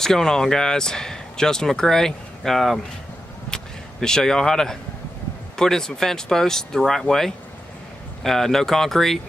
What's going on guys? Justin McRae. Um, to show y'all how to put in some fence posts the right way. Uh, no concrete,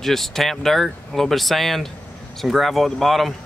just tamp dirt, a little bit of sand, some gravel at the bottom.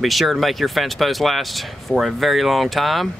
Be sure to make your fence post last for a very long time.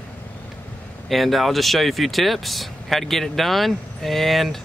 And I'll just show you a few tips, how to get it done, and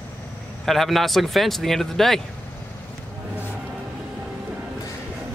how to have a nice looking fence at the end of the day.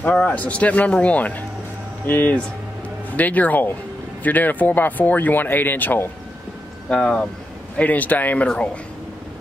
All right, so step number one is dig your hole. If you're doing a 4x4, you want an 8 inch hole. Um, 8 inch diameter hole.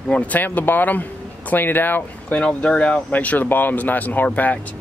You want to tamp the bottom, clean it out, clean all the dirt out, make sure the bottom is nice and hard packed.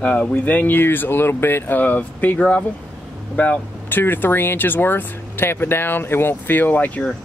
Uh, we then use a little bit of pea gravel, about two to three inches worth. Tamp it down. It won't feel like you're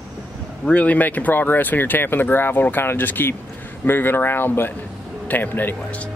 really making progress when you're tamping the gravel. It'll kind of just keep moving around, but tamping anyways.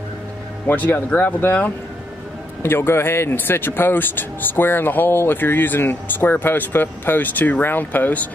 Once you got the gravel down, you'll go ahead and set your post square in the hole. If you're using square post post to round post,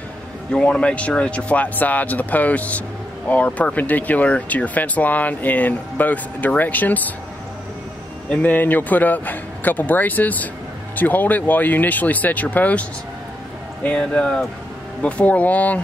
you'll want to make sure that your flat sides of the posts are perpendicular to your fence line in both directions. And then you'll put up a couple braces to hold it while you initially set your posts. And uh, before long,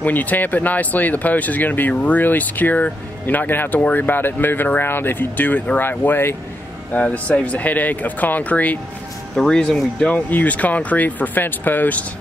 when you tamp it nicely, the post is gonna be really secure. You're not gonna have to worry about it moving around if you do it the right way. Uh, this saves the headache of concrete. The reason we don't use concrete for fence posts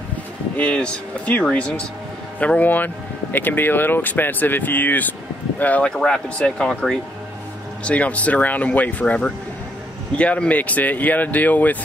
is a few reasons. Number one, it can be a little expensive if you use uh, like a rapid set concrete, so you don't have to sit around and wait forever. You gotta mix it, you gotta deal with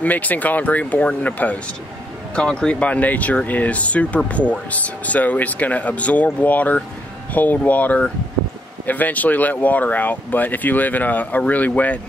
mixing concrete important in a post. Concrete by nature is super porous, so it's gonna absorb water, hold water, eventually let water out. But if you live in a, a really wet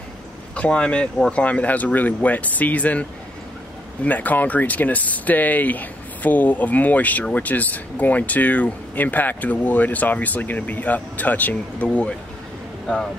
climate or a climate that has a really wet season, then that concrete's gonna stay full of moisture, which is going to impact the wood. It's obviously gonna be up touching the wood. Um,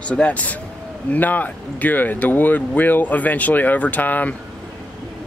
so that's not good. The wood will eventually, over time,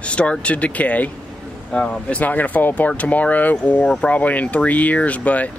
start to decay. Um, it's not gonna fall apart tomorrow or probably in three years, but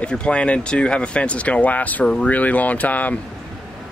if you're planning to have a fence that's gonna last for a really long time,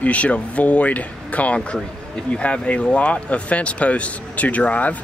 you should avoid concrete. If you have a lot of fence posts to drive,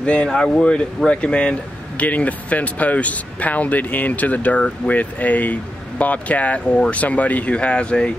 then I would recommend getting the fence posts pounded into the dirt with a bobcat or somebody who has a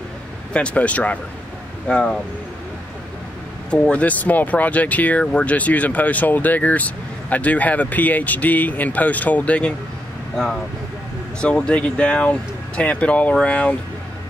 fence post driver. Um, for this small project here, we're just using post hole diggers. I do have a PhD in post hole digging. Um, so we'll dig it down, tamp it all around,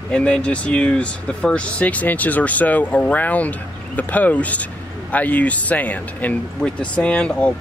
and then just use the first six inches or so around the post, I use sand. And with the sand, I'll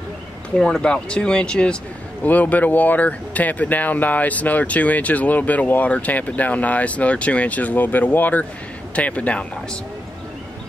pour in about two inches, a little bit of water, tamp it down nice, another two inches, a little bit of water, tamp it down nice, another two inches, a little bit of water, tamp it down nice.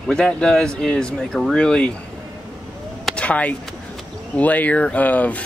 What that does is make a really tight layer of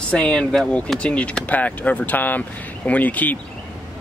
sand that will continue to compact over time. And when you keep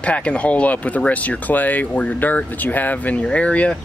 packing the hole up with the rest of your clay or your dirt that you have in your area,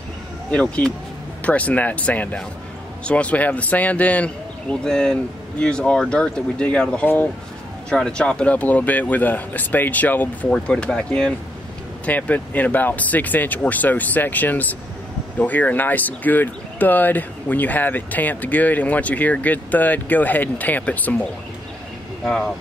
it'll keep pressing that sand down. So once we have the sand in, we'll then use our dirt that we dig out of the hole, try to chop it up a little bit with a, a spade shovel before we put it back in. Tamp it in about six inch or so sections. You'll hear a nice good thud when you have it tamped good and once you hear a good thud, go ahead and tamp it some more. Um,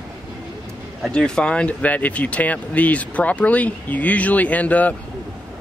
I do find that if you tamp these properly, you usually end up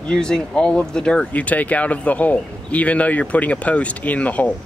using all of the dirt you take out of the hole, even though you're putting a post in the hole.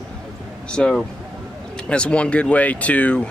So that's one good way to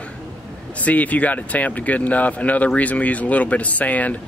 see if you got it tamped good enough. Another reason we use a little bit of sand,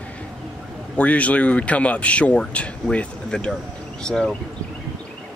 or usually we would come up short with the dirt. So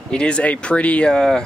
it is a pretty uh,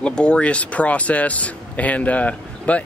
laborious process, and uh, but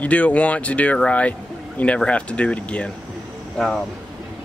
you do it once, you do it right, you never have to do it again. Um,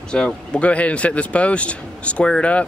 so we'll go ahead and set this post, square it up,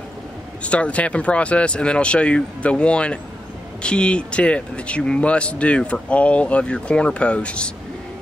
start the tamping process, and then I'll show you the one key tip that you must do for all of your corner posts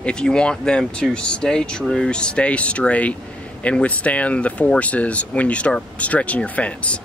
if you want them to stay true, stay straight, and withstand the forces when you start stretching your fence.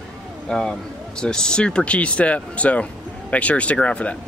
Um, a super key step, so make sure to stick around for that.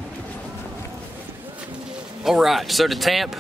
All right, so to tamp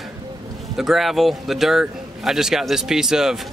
the gravel, the dirt, I just got this piece of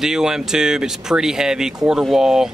DOM tube. It's pretty heavy, quarter wall.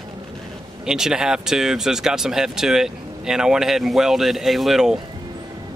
inch and a half tube, so it's got some heft to it. And I went ahead and welded a little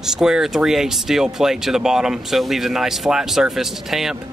square 3 8 steel plate to the bottom so it leaves a nice flat surface to tamp.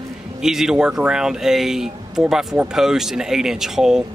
Easy to work around a 4x4 post and 8 inch hole.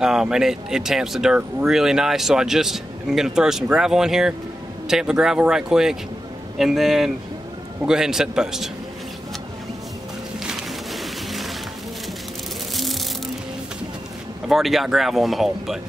Um, and it, it tamps the dirt really nice. So I just, I'm gonna throw some gravel in here, tamp the gravel right quick, and then we'll go ahead and set the post. I've already got gravel in the hole, but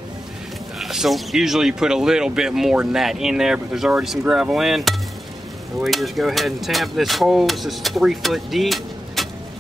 uh, so usually you put a little bit more than that in there, but there's already some gravel in. So we just go ahead and tamp this hole. This is three foot deep.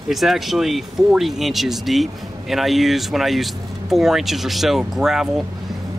It's actually 40 inches deep, and I use, when I use four inches or so of gravel,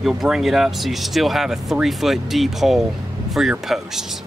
you'll bring it up so you still have a three foot deep hole for your posts.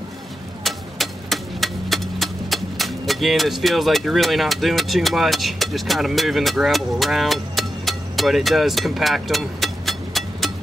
Again, this feels like you're really not doing too much, just kind of moving the gravel around but it does compact them.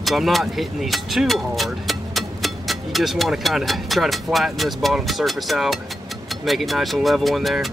So I'm not hitting these too hard. You just want to kind of try to flatten this bottom surface out, make it nice and level in there.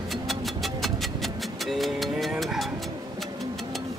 And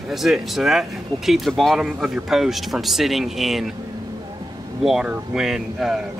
that's it. So that will keep the bottom of your post from sitting in water when uh,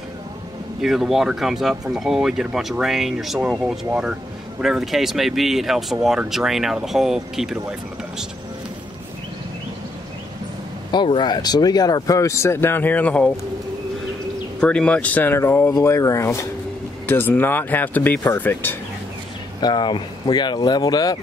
either the water comes up from the hole, you get a bunch of rain, your soil holds water, whatever the case may be, it helps the water drain out of the hole, keep it away from the post. All right, so we got our post set down here in the hole. Pretty much centered all the way around. Does not have to be perfect. Um, we got it leveled up.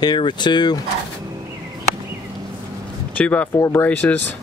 Here with two two by four braces.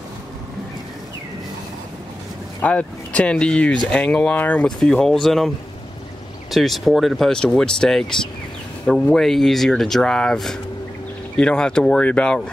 I tend to use angle iron with a few holes in them to support it opposed to wood stakes. They're way easier to drive. You don't have to worry about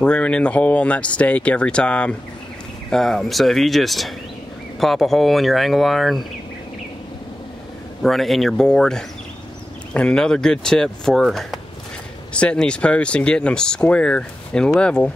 ruining the hole on that stake every time. Um, so if you just pop a hole in your angle iron, run it in your board. And another good tip for setting these posts and getting them square and level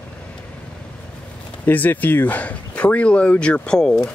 is if you preload your pole,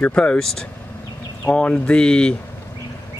your post, on the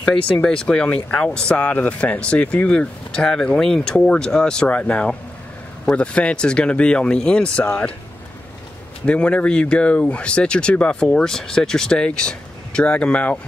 facing basically on the outside of the fence. So if you were to have it lean towards us right now, where the fence is going to be on the inside. Then whenever you go set your 2x4s, set your stakes, drag them out,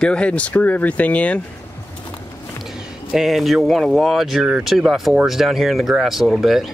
go ahead and screw everything in. And you'll want to lodge your 2x4s down here in the grass a little bit.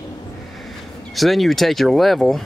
So then you would take your level,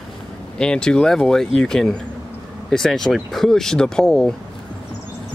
and to level it, you can essentially push the pole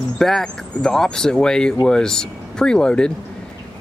back the opposite way it was preloaded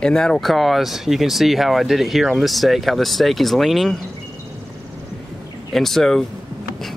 and that'll cause, you can see how I did it here on this stake, how the stake is leaning. And so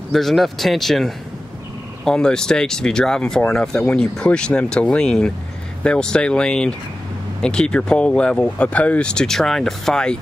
there's enough tension on those stakes if you drive them far enough that when you push them to lean, they will stay lean and keep your pole level opposed to trying to fight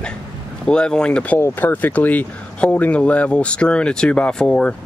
leveling the pole perfectly, holding the level, screwing a 2x4,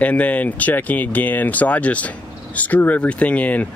and then checking again. So I just screw everything in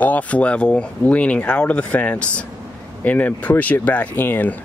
off level, leaning out of the fence, and then push it back in.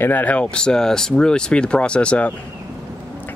And that helps uh, really speed the process up.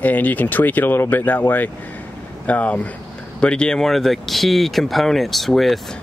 And you can tweak it a little bit that way. Um, but again, one of the key components with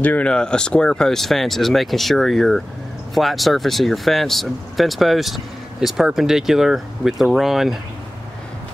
doing a, a, square post fence is making sure your flat surface of your fence fence post is perpendicular with the run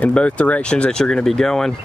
in both directions that you're going to be going.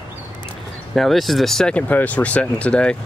Now this is the second post we're setting today.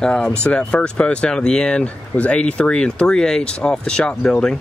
Um, so that first post down at the end was 83 and 3 eighths off the shop building.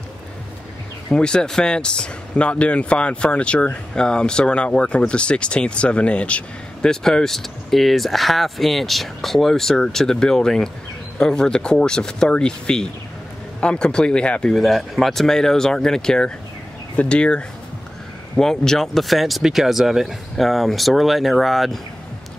When we set fence, not doing fine furniture, um, so we're not working with the 16ths of an inch. This post is a half inch closer to the building over the course of 30 feet. I'm completely happy with that. My tomatoes aren't gonna care. The deer won't jump the fence because of it. Um, so we're letting it ride,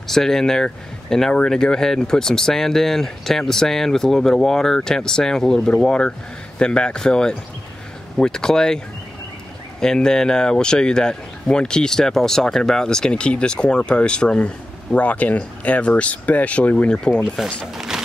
set it in there. And now we're gonna go ahead and put some sand in, tamp the sand with a little bit of water, tamp the sand with a little bit of water, then backfill it with the clay. And then uh, we'll show you that one key step I was talking about that's gonna keep this corner post from rocking ever, especially when you're pulling the fence tight.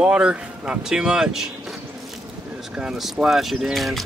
Water, not too much. Just kind of splash it in.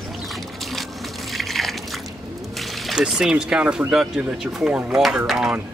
This seems counterproductive that you're pouring water on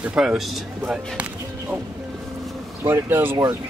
your post, but oh, but it does work. So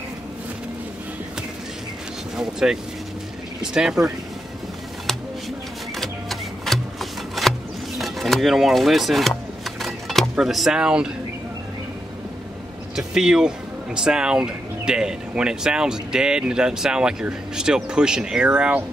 I will take this tamper and you're going to want to listen for the sound to feel and sound dead. When it sounds dead and it doesn't sound like you're still pushing air out,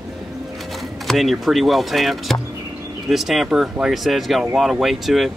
then you're pretty well tamped. This tamper, like I said, has got a lot of weight to it.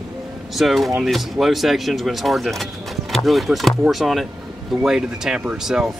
So on these low sections, when it's hard to really put some force on it, the weight of the tamper itself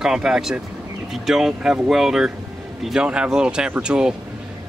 compacts it. If you don't have a welder, if you don't have a little tamper tool,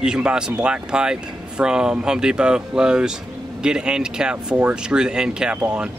you can buy some black pipe from Home Depot, Lowe's, get an end cap for it, screw the end cap on.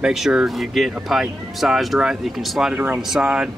Make sure you get a pipe sized right that you can slide it around the side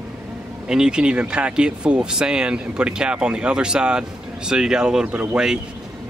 and you can even pack it full of sand and put a cap on the other side so you got a little bit of weight.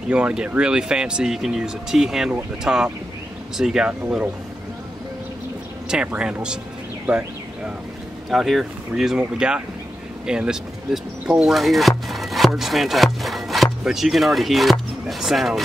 You want to get really fancy, you can use a T-handle at the top so you got a little tamper handles. But um, out here, we're using what we got and this, this pole right here works fantastic. But you can already hear that sound.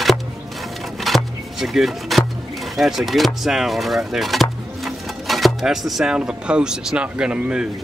It's a good, that's a good sound right there. That's the sound of a post that's not gonna move.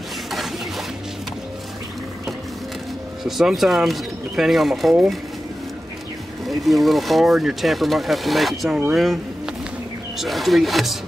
So sometimes, depending on the hole, it may be a little hard and your tamper might have to make its own room. So after we get this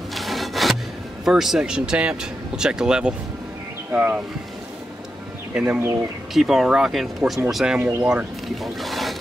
first section tamped, we'll check the level. Um, and then we'll keep on rocking, pour some more sand, more water, keep on going.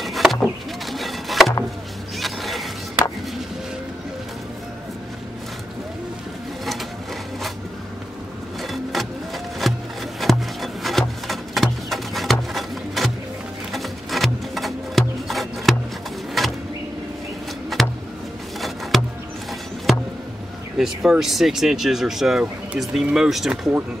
First six inches or so is the most important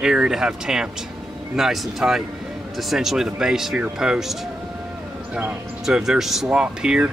area to have tamped nice and tight. It's essentially the base for your post. Uh, so if there's slop here,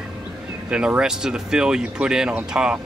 then the rest of the fill you put in on top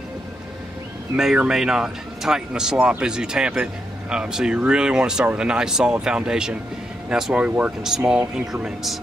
may or may not tighten the slop as you tamp it. Um, so you really want to start with a nice solid foundation. And that's why we work in small increments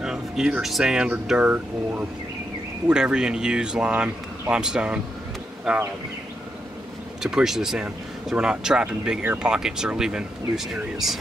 of either sand or dirt or whatever you're going to use, lime, limestone um, to push this in so we're not trapping big air pockets or leaving loose areas.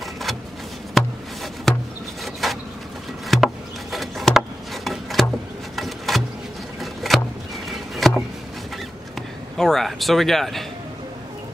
All right, so we got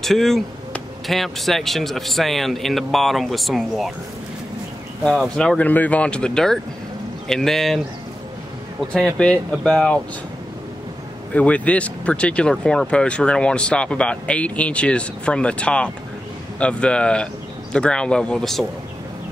two tamped sections of sand in the bottom with some water. Uh, so now we're gonna move on to the dirt and then we'll tamp it about with this particular corner post, we're gonna wanna stop about eight inches from the top of the, the ground level of the soil.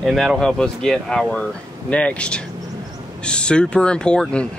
And that'll help us get our next super important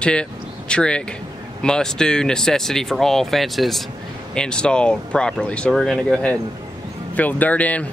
tip, trick, must do, necessity for all fences installed properly. So we're gonna go ahead and fill the dirt in,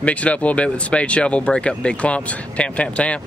mix it up a little bit with spade shovel, break up big clumps, tamp, tamp, tamp,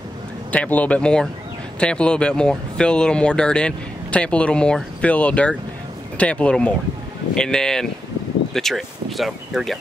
tamp a little bit more, tamp a little bit more, fill a little more dirt in, tamp a little more, fill a little dirt, tamp a little more. And then the trip. So here we go.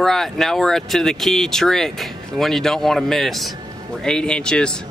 All right, now we're up to the key trick, the one you don't want to miss. We're eight inches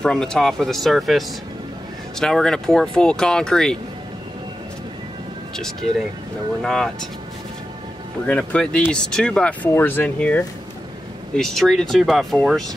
from the top of the surface. So now we're gonna pour it full of concrete. Just kidding, no we're not. We're gonna put these two by fours in here, these treated two by fours.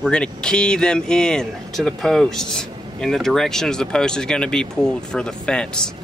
We're gonna key them in to the posts in the directions the post is gonna be pulled for the fence.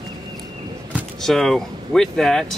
So with that,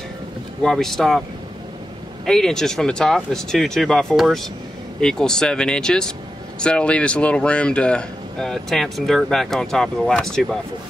while we stop eight inches from the top, this two two by fours equals seven inches. So that'll leave us a little room to uh, tamp some dirt back on top of the last two by four.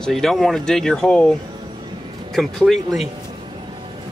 So you don't want to dig your hole completely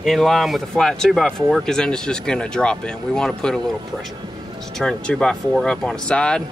in line with a flat two by four because then it's just going to drop in. We want to put a little pressure. So turn the two by four up on a side.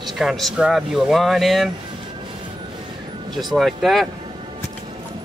Just kind of scribe you a line in, just like that.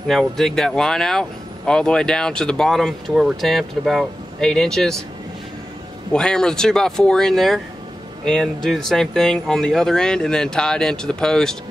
Now we'll dig that line out all the way down to the bottom to where we're tamped at about eight inches. We'll hammer the 2x4 in there and do the same thing on the other end and then tie it into the post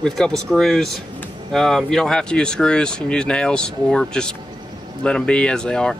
with a couple screws. Um, you don't have to use screws, you can use nails or just let them be as they are.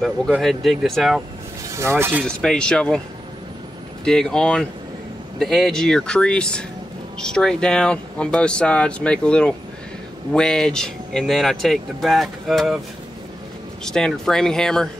But we'll go ahead and dig this out. And I like to use a spade shovel. Dig on the edge of your crease, straight down on both sides, make a little wedge, and then I take the back of standard framing hammer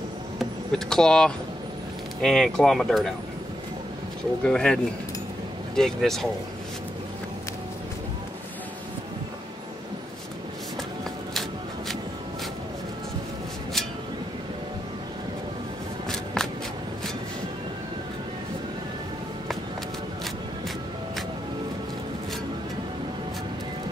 with the claw and claw my dirt out. So we'll go ahead and dig this hole.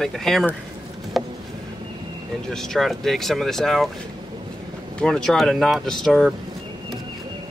Take the hammer and just try to dig some of this out. You want to try to not disturb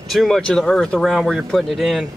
too much of the earth around where you're putting it in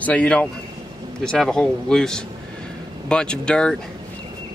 so you don't just have a whole loose bunch of dirt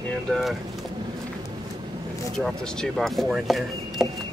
and, uh, we'll drop this 2x4 in here.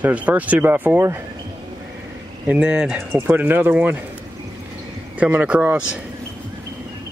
So the first two by four, and then we'll put another one coming across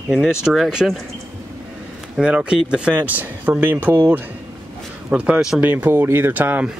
in this direction, and that'll keep the fence from being pulled or the post from being pulled either time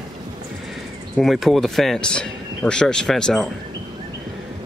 when we pull the fence or stretch the fence out.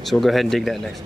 So we'll go ahead and dig that next.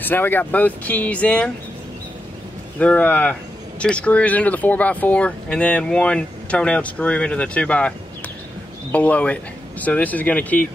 So now we got both keys in. They're uh, two screws into the 4x4 and then one toenail screw into the 2x below it. So this is gonna keep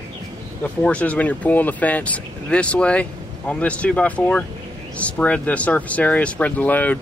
the forces when you're pulling the fence this way on this 2x4, spread the surface area, spread the load.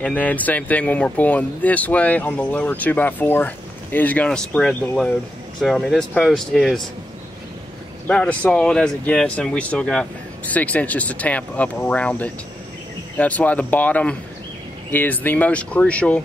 And then same thing when we're pulling this way on the lower 2x4 is gonna spread the load. So I mean this post is about as solid as it gets and we still got six inches to tamp up around it. That's why the bottom is the most crucial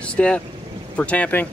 step for tamping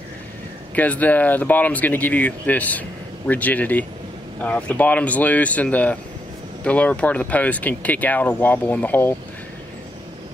because the, the bottom's gonna give you this rigidity. Uh, if the bottom's loose and the, the lower part of the post can kick out or wobble in the hole,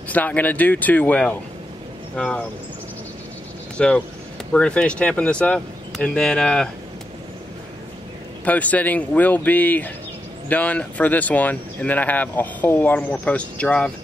it's not gonna do too well. Um, so we're gonna finish tamping this up and then uh, post setting will be done for this one and then I have a whole lot of more posts to drive.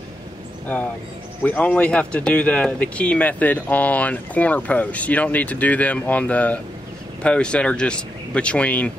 Um, we only have to do the, the key method on corner posts. You don't need to do them on the posts that are just between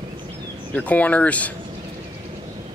your corners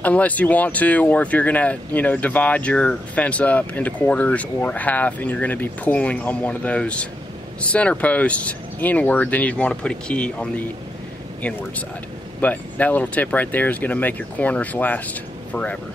unless you want to or if you're gonna you know divide your fence up into quarters or half and you're gonna be pulling on one of those center posts inward then you'd want to put a key on the inward side but that little tip right there is gonna make your corners last forever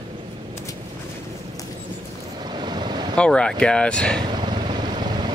all right guys.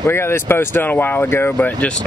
We got this post done a while ago but just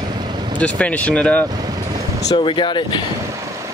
just finishing it up. So we got it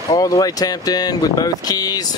all the way tamped in with both keys.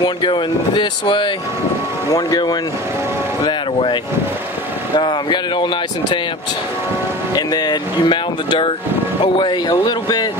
One going this way one going that way. Um, got it all nice and tamped. And then you mound the dirt away a little bit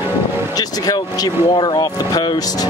just to help keep water off the post.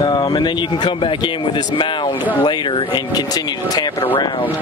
Um, and then you can come back in with this mound later and continue to tamp it around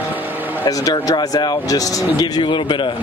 as the dirt dries out just gives you a little bit of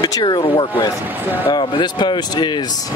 material to work with. Uh, but this post is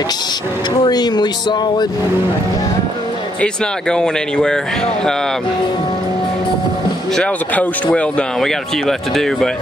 extremely solid. It's not going anywhere. Um, so that was a post well done. We got a few left to do but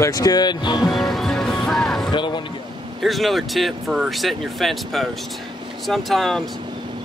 looks good. Another one to go. Here's another tip for setting your fence post. Sometimes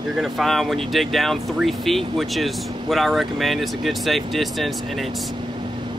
you're gonna find when you dig down three feet, which is what I recommend. It's a good safe distance and it's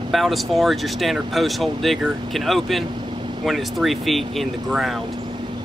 about as far as your standard post hole digger can open when it's three feet in the ground.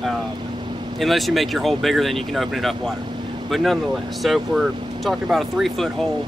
Um, unless you make your hole bigger, then you can open it up wider. But nonetheless, so if we're talking about a three foot hole,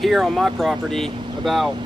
here on my property, about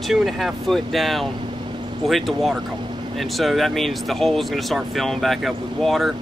two and a half foot down, will hit the water column. And so that means the hole is gonna start filling back up with water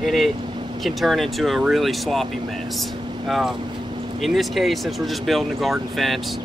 and it can turn into a really sloppy mess. Um, in this case, since we're just building a garden fence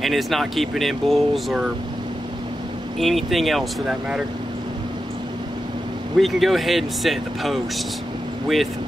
and it's not keeping in bulls or anything else for that matter, we can go ahead and set the posts with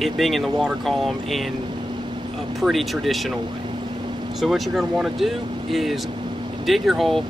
it being in the water column in a pretty traditional way. So what you're gonna wanna do is dig your hole,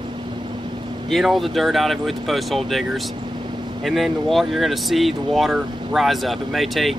get all the dirt out of it with the post hole diggers, and then the water you're going to see the water rise up. It may take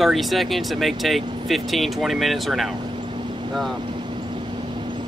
30 seconds it may take 15 20 minutes or an hour. Um,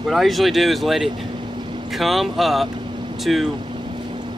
what I usually do is let it come up to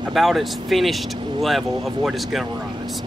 about its finished level of what it's going to rise.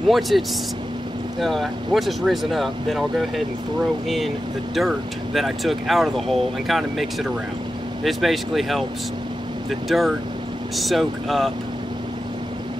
Once it's uh, once it's risen up then I'll go ahead and throw in the dirt that I took out of the hole and kind of mix it around. This basically helps the dirt soak up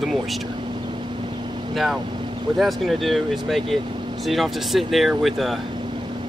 the moisture. Now, what that's going to do is make it so you don't have to sit there with a,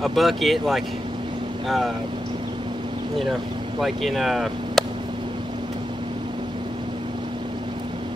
a bucket like, uh, you know, like in a, uh,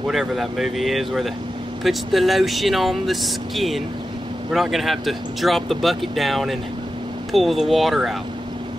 whatever that movie is where the puts the lotion on the skin. We're not going to have to drop the bucket down and pull the water out.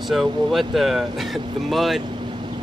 So we'll let the, the mud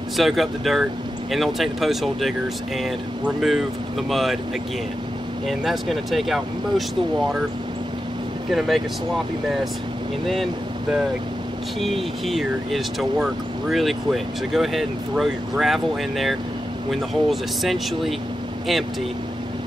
soak up the dirt and they'll take the post hole diggers and remove the mud again. And that's gonna take out most of the water, gonna make a sloppy mess. And then the key here is to work really quick. So go ahead and throw your gravel in there when the hole is essentially empty.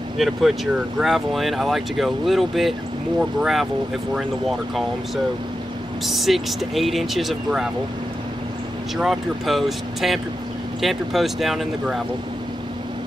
You're gonna put your gravel in. I like to go a little bit more gravel if we're in the water column. So six to eight inches of gravel. Drop your post, tamp your tamp your post down in the gravel.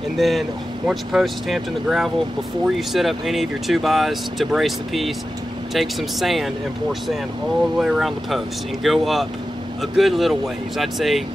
And then once your post is tamped in the gravel, before you set up any of your two bys to brace the piece, take some sand and pour sand all the way around the post and go up a good little ways. I'd say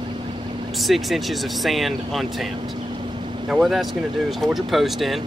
six inches of sand untamped. Now what that's gonna do is hold your post in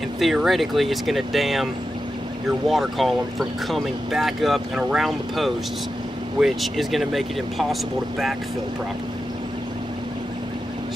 and theoretically it's gonna dam your water column from coming back up and around the posts, which is gonna make it impossible to backfill properly.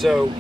So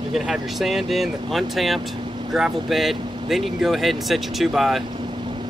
you're gonna have your sand in, the untamped gravel bed, then you can go ahead and set your two by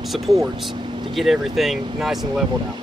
supports to get everything nice and leveled out.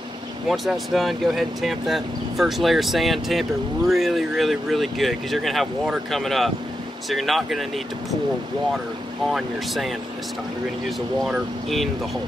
Once that's done, go ahead and tamp that first layer of sand, tamp it really, really, really good because you're gonna have water coming up. So you're not gonna need to pour water on your sand this time. You're gonna use the water in the hole.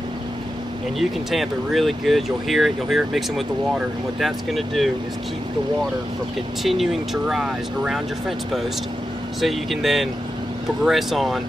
And you can tamp it really good. You'll hear it, you'll hear it mixing with the water. And what that's gonna do is keep the water from continuing to rise around your fence post so you can then progress on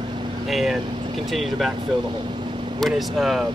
and continue to backfill the hole. When it's uh,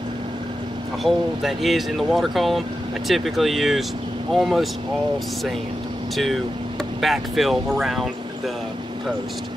a hole that is in the water column, I typically use almost all sand to backfill around the post.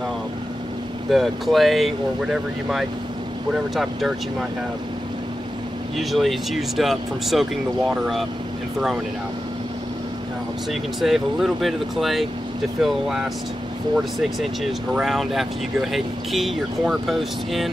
Um, the clay or whatever you might, whatever type of dirt you might have, usually it's used up from soaking the water up and throwing it out. Um, so you can save a little bit of the clay to fill the last four to six inches around after you go ahead and key your corner posts in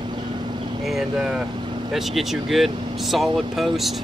and uh, that should get you a good solid post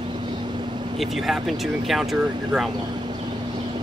if you happen to encounter your groundwater.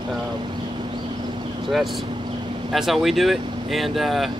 Um, so that's that's how we do it and uh,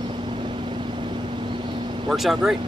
works out great.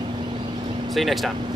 See you next time.